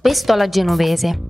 Pesto alla genovese.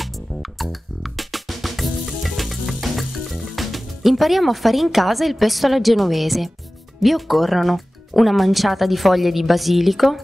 Impariamo a fare in casa il pesto alla genovese. Vi occorrono una manciata di foglie di basilico,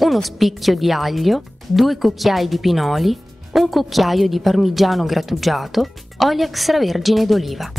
uno spicchio di aglio, due cucchiai di pinoli, un cucchiaio di parmigiano grattugiato, olio extravergine d'oliva.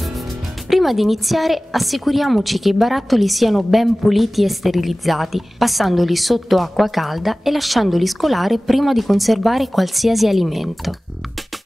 Prima di iniziare assicuriamoci che i barattoli siano ben puliti e sterilizzati, passandoli sotto acqua calda e lasciandoli scolare prima di conservare qualsiasi alimento.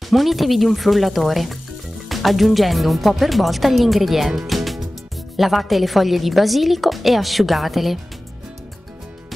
Munitevi di un frullatore, aggiungendo un po' per volta gli ingredienti. Lavate le foglie di basilico e asciugatele.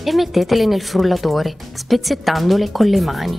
E mettetele nel frullatore, spezzettandole con le mani.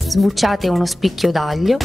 Sbucciate uno spicchio d'aglio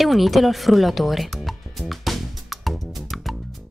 e unitelo al frullatore.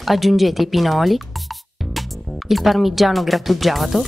Aggiungete i pinoli, il parmigiano grattugiato,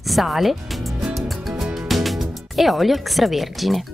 sale e olio extravergine.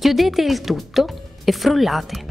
Chiudete il tutto e frullate.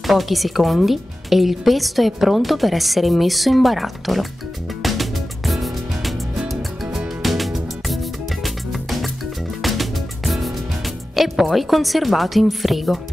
Pochi secondi e il pesto è pronto per essere messo in barattolo. E poi conservato in frigo.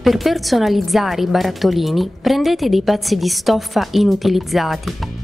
Per personalizzare i barattolini prendete dei pezzi di stoffa inutilizzati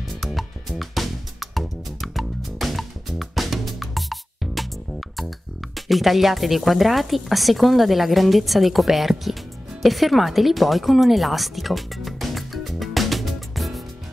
Ritagliate dei quadrati a seconda della grandezza dei coperchi e fermateli poi con un elastico.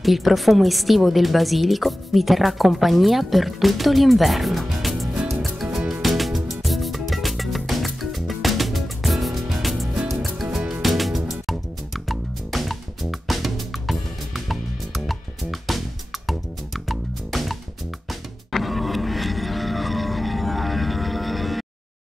Il profumo estivo del basilico vi terrà compagnia per tutto l'inverno.